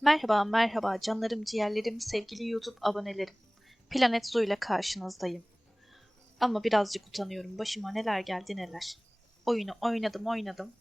Merhaba, merhaba canlarım, ciğerlerim, sevgili YouTube abonelerim. Planet Zoo ile karşınızdayım. Ama birazcık utanıyorum. Başıma neler geldi neler. Oyunu oynadım oynadım.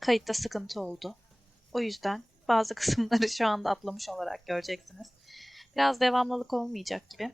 Kayıtta sıkıntı oldu. O yüzden bazı kısımları şu anda atlamış olarak göreceksiniz. Biraz devamlılık olmayacak gibi.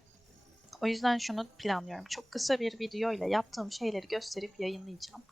O yüzden şunu planlıyorum. Çok kısa bir video ile yaptığım şeyleri gösterip yayınlayacağım.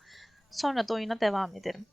Sonra da oyuna devam ederim.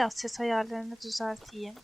Biraz ses ayarlarını düzelteyim.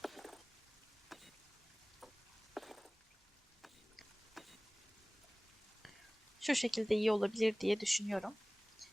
Şu şekilde iyi olabilir diye düşünüyorum.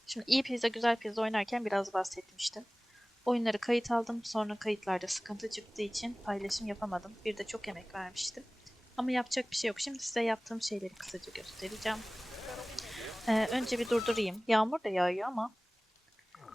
Şimdi iyi pizza güzel pizza oynarken biraz bahsetmiştim. Oyunları kayıt aldım. Sonra kayıtlarda sıkıntı çıktığı için paylaşım yapamadım. Bir de çok emek vermiştim. Ama yapacak bir şey yok. Şimdi size yaptığım şeyleri kısaca göstereceğim. Ee, önce bir durdurayım. Yağmur da yağıyor ama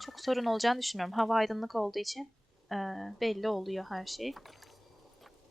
çok sorun olacağını düşünmüyorum. Hava aydınlık olduğu için e, belli oluyor her şey.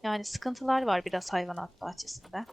Yani sıkıntılar var biraz hayvanat bahçesinde.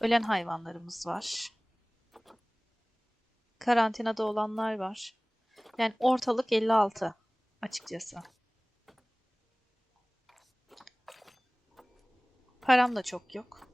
Ölen hayvanlarımız var. Karantinada olanlar var. Yani ortalık 56 açıkçası. Param da çok yok.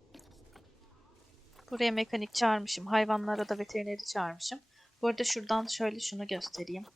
Buraya mekanik çağırmışım. Hayvanlara da veterineri çağırmışım. Bu arada şuradan şöyle şunu göstereyim.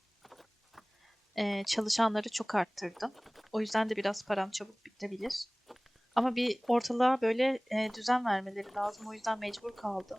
Ee, çalışanları çok arttırdım. O yüzden de biraz param çabuk bitebilir. Ama bir ortalığa böyle e, düzen vermeleri lazım. O yüzden mecbur kaldım.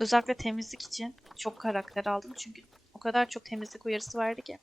Özellikle temizlik için çok karakter aldım. Çünkü o kadar çok temizlik uyarısı verdi ki.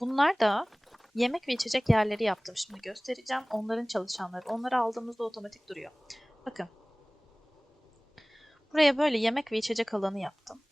Bunlar da yemek ve içecek yerleri yaptım. Şimdi göstereceğim. Onların çalışanları. Onları aldığımızda otomatik duruyor. Bakın. Buraya böyle yemek ve içecek alanı yaptım.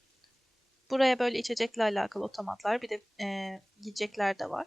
Buraya böyle içecekle alakalı otomatlar bir de e, yiyecekler de var.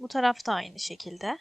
Bu tarafta aynı şekilde.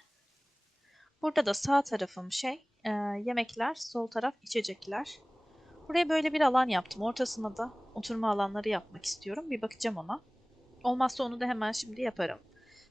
Burada da sağ tarafım şey e, yemekler, sol taraf içecekler. Buraya böyle bir alan yaptım. Ortasına da oturma alanları yapmak istiyorum. Bir bakacağım ona. Olmazsa onu da hemen şimdi yaparım.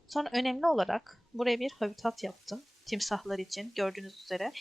Sonra önemli olarak buraya bir habitat yaptım. Timsahlar için. Gördüğünüz üzere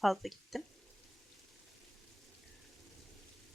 fazla gittim.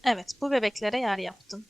Evet, bu bebeklere yer yaptım.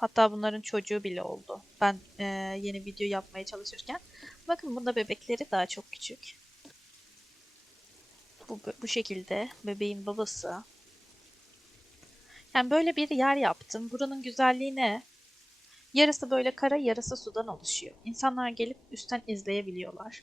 Hatta bunların çocuğu bile oldu. Ben e, yeni video yapmaya çalışırken. Bakın bunda bebekleri daha çok küçük. Bu, bu şekilde bebeğin babası. Yani böyle bir yer yaptım. Buranın güzelliği ne? Yarısı böyle kara, yarısı sudan oluşuyor. İnsanlar gelip üstten izleyebiliyorlar.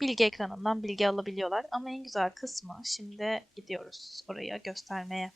Bilgi ekranından bilgi alabiliyorlar. Ama en güzel kısmı şimdi gidiyoruz oraya göstermeye.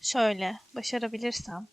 Şöyle başarabilirsem.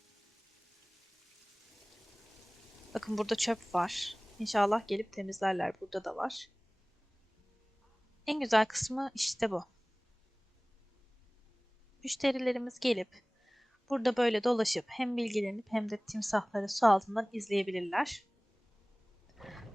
Bakın burada çöp var. İnşallah gelip temizlerler. Burada da var. En güzel kısmı işte bu. Müşterilerimiz gelip burada böyle dolaşıp hem bilgilenip hem de timsahları su altından izleyebilirler.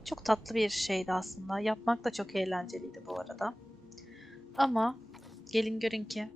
Çok tatlı bir şeydi aslında. Yapmak da çok eğlenceliydi bu arada. Ama gelin görün ki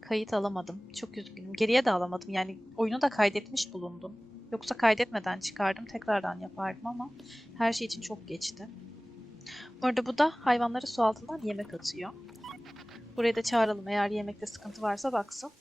kayıt alamadım. Çok üzgünüm. Geriye de alamadım. Yani oyunu da kaydetmiş bulundum. Yoksa kaydetmeden çıkardım. Tekrardan yapardım ama her şey için çok geçti. Bu arada bu da hayvanları su altından yemek atıyor. Buraya da çağıralım eğer yemekte sıkıntı varsa baksın.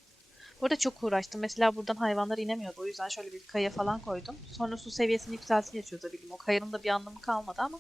Burada çok uğraştım. Mesela buradan hayvanlar inemiyordu. O yüzden şöyle bir kaya falan koydum. Sonra su seviyesini yükseltince çözebildim. O kayanın da bir anlamı kalmadı ama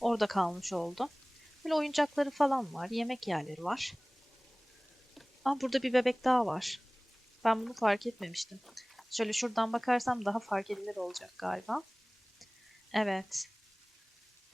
orada kalmış oldu. Böyle oyuncakları falan var. Yemek yerleri var. Aa burada bir bebek daha var. Ben bunu fark etmemiştim. Şöyle şuradan bakarsam daha fark edilir olacak galiba. Evet.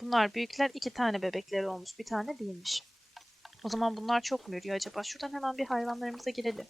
Bunlar büyükler. iki tane bebekleri olmuş. Bir tane değilmiş. O zaman bunlar çok mu yürüyor acaba? Şuradan hemen bir hayvanlarımıza girelim.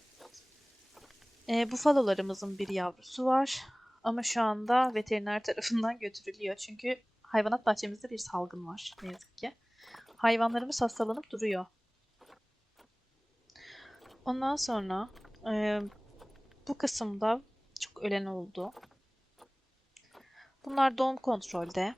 E, bufalolarımızın bir yavrusu var. Ama şu anda veteriner tarafından götürülüyor. Çünkü hayvanat bahçemizde bir salgın var. Ne yazık ki. Hayvanlarımız hastalanıp duruyor. Ondan sonra e, bu kısımda çok ölen oldu. Bunlar doğum kontrolde.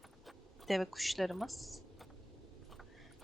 Deve kuşlarımız.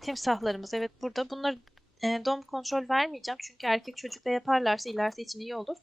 Timsahlarımız evet burada. Bunlar e, doğum kontrol vermeyeceğim. Çünkü erkek çocukla yaparlarsa ilerisi için iyi olur.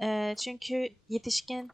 E, çünkü yetişkin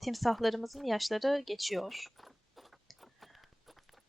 timsahlarımızın yaşları geçiyor.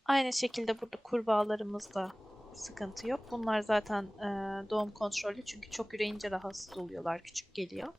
Aynı şekilde burada kurbağalarımızda sıkıntı yok. Bunlar zaten e, doğum kontrollü çünkü çok üreyince rahatsız oluyorlar, küçük geliyor.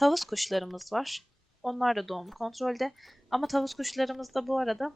Tavus kuşlarımız var. Onlar da doğum kontrolde. Ama tavus kuşlarımızda bu arada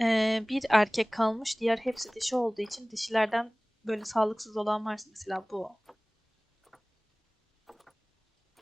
e, bir erkek kalmış. Diğer hepsi dişi olduğu için dişilerden böyle sağlıksız olan varsa mesela bu.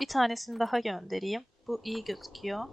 Bir tanesini daha göndereyim. Bu iyi gözüküyor.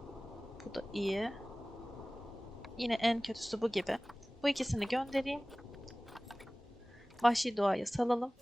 Bu da iyi. Yine en kötüsü bu gibi. Bu ikisini göndereyim. Vahşi doğaya salalım.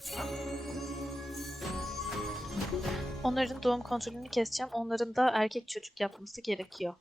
Onların doğum kontrolünü keseceğim. Onların da erkek çocuk yapması gerekiyor.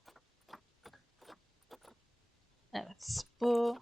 Evet. Bu,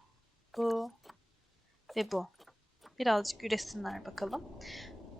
bu ve bu. Birazcık üresinler bakalım.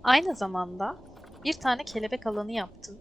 Aynı zamanda bir tane kelebek alanı yaptım.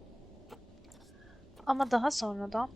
Ama daha sonradan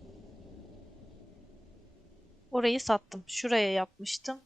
orayı sattım. Şuraya yapmıştım.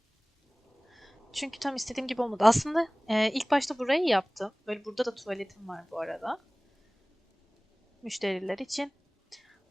Çünkü tam istediğim gibi olmadı. Aslında e, ilk başta burayı yaptım. Böyle burada da tuvaletim var bu arada. Müşteriler için.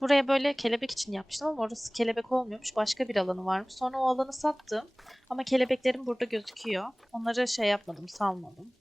Buraya böyle kelebek için yapmıştım ama orası kelebek olmuyormuş. Başka bir alanı varmış. Sonra o alanı sattım. Ama kelebeklerim burada gözüküyor. Onları şey yapmadım, salmadım.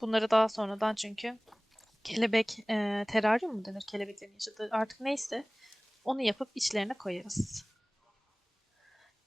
Bunları daha sonradan çünkü kelebek e, teraryum mu denir? Kelebeklerin yaşadığı artık neyse onu yapıp içlerine koyarız.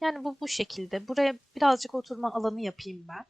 Yani bu bu şekilde. Buraya birazcık oturma alanı yapayım ben.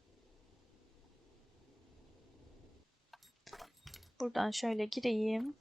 Buradan şöyle gireyim.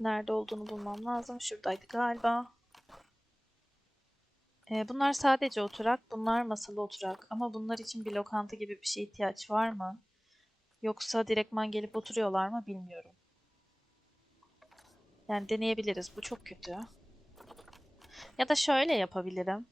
Nerede olduğunu bulmam lazım. Şuradaydı galiba. Ee, bunlar sadece oturak, bunlar masalı oturak. Ama bunlar için bir lokanta gibi bir şey ihtiyaç var mı? Yoksa direktman gelip oturuyorlar mı bilmiyorum. Yani deneyebiliriz. Bu çok kötü. Ya da şöyle yapabilirim.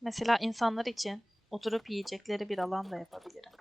Mesela insanlar için oturup yiyecekleri bir alan da yapabilirim.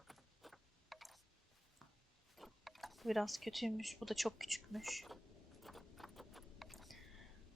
Bu biraz kötüymüş. Bu da çok küçükmüş.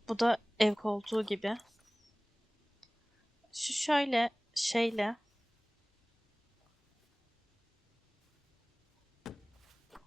Bu da ev koltuğu gibi. Şu şöyle şeyle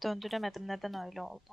döndüremedim. Neden öyle oldu?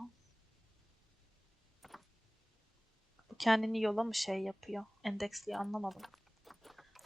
Bu kendini yola mı şey yapıyor? Endeksliyor anlamadım.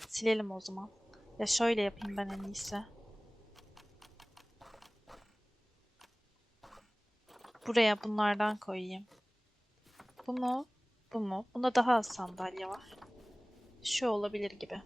Silelim o zaman. Ya şöyle yapayım ben en iyisi. Buraya bunlardan koyayım. Bu mu? Bu mu? Bunda daha az sandalye var. Şu olabilir gibi.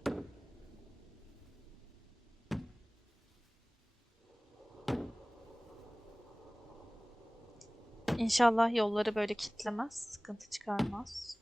İnşallah yolları böyle kitlemez, sıkıntı çıkarmaz.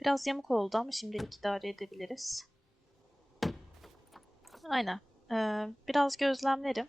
Biraz yamuk oldu ama şimdilik idare edebiliriz. Aynen. Ee, biraz gözlemlerim.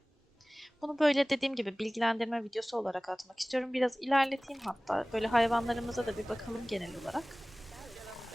Bunu böyle dediğim gibi bilgilendirme videosu olarak atmak istiyorum. Biraz ilerleteyim hatta. Böyle hayvanlarımıza da bir bakalım genel olarak.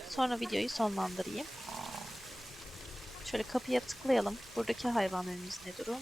Sonra videoyu sonlandırayım. Şöyle kapıya tıklayalım. Buradaki hayvanlarımız ne durum?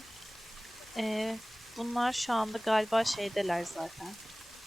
Ee, bunlar şu anda galiba şeydeler zaten.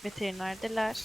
Veterinerdeler.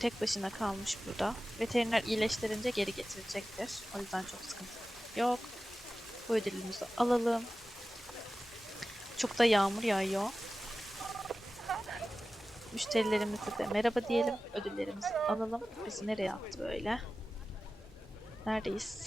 Tek başına kalmış burada. Veteriner iyileştirince geri getirecektir. O yüzden çok sıkıntı yok. Bu ödülümüzü alalım. Çok da yağmur yağıyor. Müşterilerimize de merhaba diyelim. Ödüllerimizi alalım. Bizi nereye attı böyle? Neredeyiz?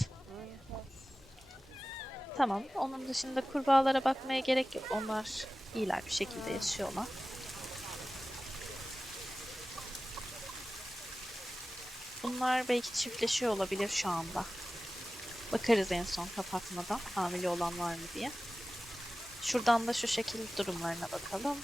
Tamam. Onun dışında kurbağalara bakmaya gerek yok. Onlar iyiler bir şekilde yaşıyorlar. Bunlar belki çiftleşiyor olabilir şu anda. Bakarız en son kapatmadan hamile olan var mı diye. Şuradan da şu şekil durumlarına bakalım.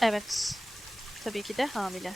Evet. Tabii ki de hamile.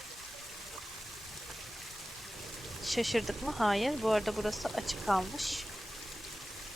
Şaşırdık mı? Hayır. Bu arada burası açık kalmış.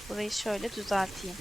Burayı şöyle düzelteyim.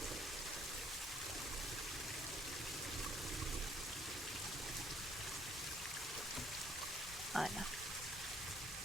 Aynen.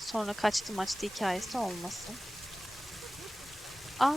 Sonra kaçtı maçtı hikayesi olmasın. Aa,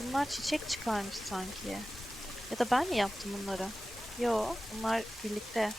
bunlar çiçek çıkarmış sanki. Ya da ben mi yaptım bunları? Yo, bunlar birlikte.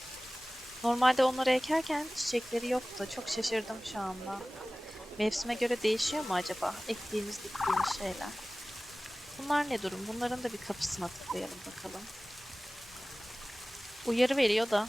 Normalde onları ekerken çiçekleri yoktu. Çok şaşırdım şu anda. Mevsime göre değişiyor mu acaba? Ektiğimiz diktiğimiz şeyler. Bunlar ne durum? Bunların da bir kapısına tıklayalım bakalım. Uyarı veriyor da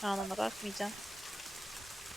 şu an ona bakmayacağım.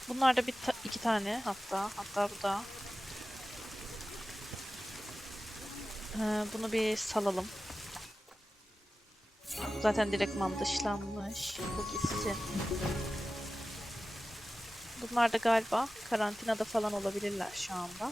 Bunlar da bir ta- iki tane hatta. Hatta bu da. Ee, bunu bir salalım. Zaten direktman dışlanmış. Bu gitsin. Bunlar da galiba karantinada falan olabilirler şu anda.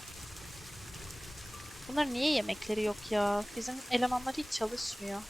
Bunlar niye yemekleri yok ya? Bizim elemanlar hiç çalışmıyor.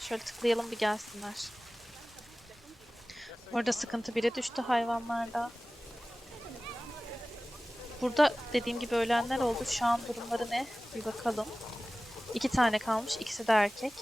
Şöyle tıklayalım bir gelsinler. Orada sıkıntı biri düştü hayvanlarda. Burada dediğim gibi ölenler oldu. Şu an durumları ne? Bir bakalım. İki tane kalmış. İkisi de erkek.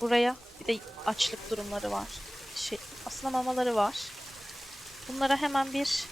Buraya bir de açlık durumları var. Şey, aslında mamaları var. Bunlara hemen bir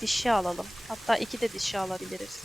dişi alalım. Hatta iki de dişi alabiliriz.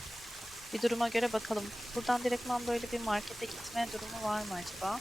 Bir duruma göre bakalım. Buradan direktman böyle bir markete gitme durumu var mı acaba?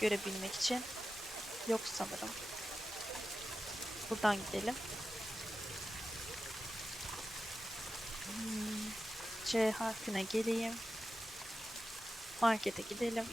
Görebilmek için. Yok sanırım. Buradan gidelim. Hmm, C harfine geleyim. Markete gidelim.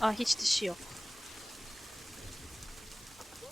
Aa hiç dişi yok.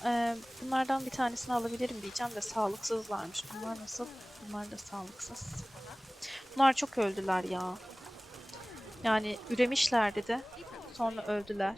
Ee, bunlardan bir tanesini alabilirim diyeceğim de sağlıksızlarmış. Bunlar nasıl? Bunlar da sağlıksız. Bunlar çok öldüler ya. Yani üremişlerdi de sonra öldüler.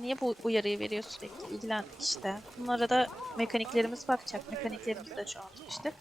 Niye bu uyarıyı veriyor sürekli? İlgilendik işte. Bunlara da mekaniklerimiz bakacak. Mekaniklerimiz de çoğaltmıştı.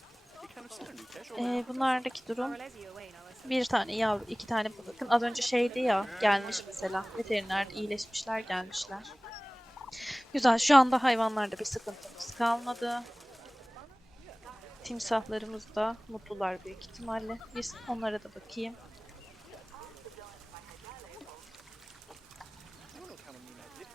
Ee, bunlardaki durum bir tane yavru, iki tane bakın. Az önce şeydi ya gelmiş mesela. Veteriner iyileşmişler gelmişler. Güzel. Şu anda hayvanlarda bir sıkıntımız kalmadı. Timsahlarımız da mutlular büyük ihtimalle. Biz onlara da bakayım.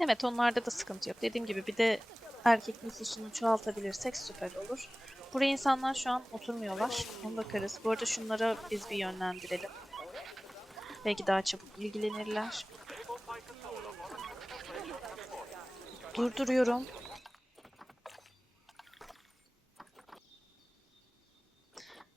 Evet onlarda da sıkıntı yok. Dediğim gibi bir de erkek nüfusunu çoğaltabilirsek süper olur. Buraya insanlar şu an oturmuyorlar. Ona bakarız. Bu arada şunlara biz bir yönlendirelim. Belki daha çabuk ilgilenirler. Durduruyorum.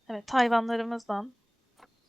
Evet hayvanlarımızdan.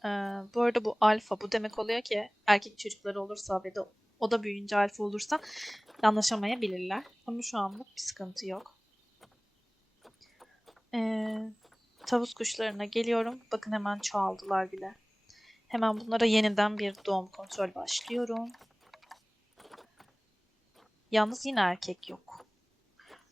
Ee, bu arada bu alfa. Bu demek oluyor ki erkek çocukları olursa ve de o da büyüyünce alfa olursa anlaşamayabilirler. Ama şu anlık bir sıkıntı yok. Ee, tavus kuşlarına geliyorum. Bakın hemen çoğaldılar bile. Hemen bunlara yeniden bir doğum kontrol başlıyorum. Yalnız yine erkek yok.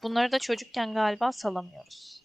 Bunları da çocukken galiba salamıyoruz.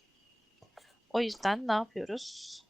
O yüzden ne yapıyoruz?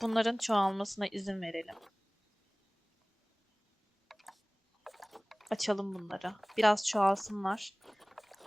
Bunların çoğalmasına izin verelim. Açalım bunları. Biraz çoğalsınlar.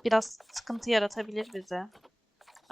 Biraz sıkıntı yaratabilir bize.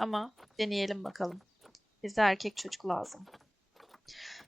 Ama deneyelim bakalım. Bize erkek çocuk lazım.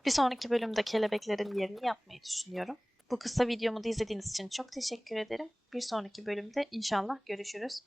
Bir sonraki bölümde kelebeklerin yerini yapmayı düşünüyorum. Bu kısa videomu da izlediğiniz için çok teşekkür ederim. Bir sonraki bölümde inşallah görüşürüz.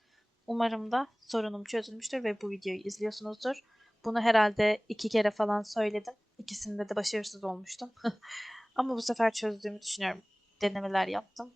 Umarım da sorunum çözülmüştür ve bu videoyu izliyorsunuzdur. Bunu herhalde iki kere falan söyledim. İkisinde de başarısız olmuştum. Ama bu sefer çözdüğümü düşünüyorum. Denemeler yaptım.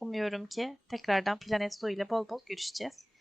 Umuyorum ki tekrardan Planet Zoo ile bol bol görüşeceğiz.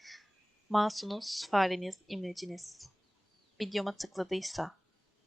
Mouse'unuz, fareniz, imleciniz videoma tıkladıysa,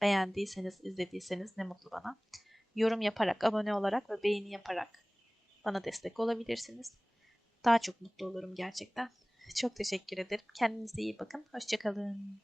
beğendiyseniz, izlediyseniz ne mutlu bana. Yorum yaparak, abone olarak ve beğeni yaparak bana destek olabilirsiniz. Daha çok mutlu olurum gerçekten. Çok teşekkür ederim. Kendinize iyi bakın. Hoşçakalın.